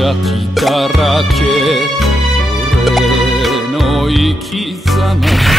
邪気だらけ俺の生き様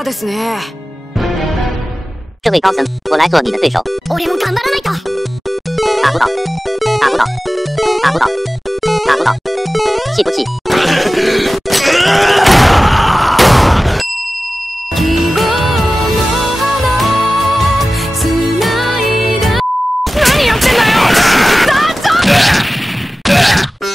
なんか静かですね。这位高僧，我来做你的对手。俺も頑張らないと。打不倒，打不倒，打不倒，打不倒，气不气？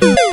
Double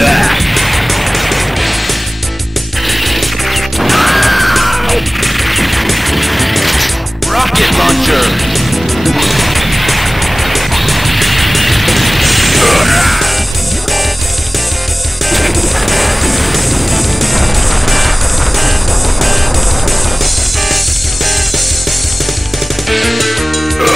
kill.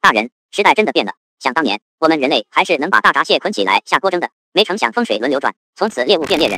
大人，时代真的变了。想当年，我们人类还是能把大闸蟹捆起来下锅蒸的，没成想风水轮流转，从此猎物变猎人。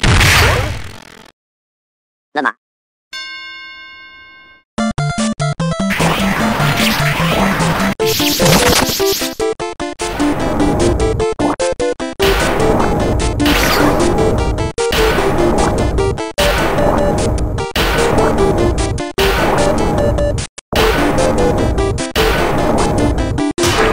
了吗？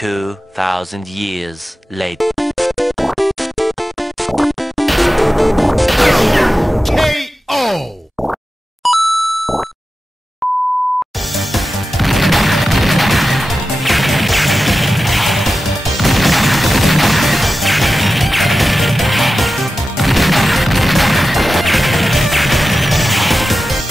Two thousand years later.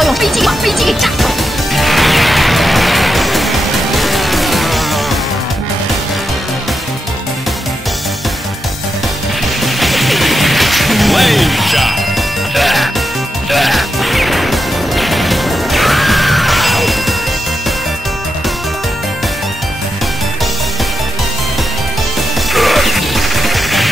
要用飞机把飞机给炸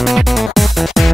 Música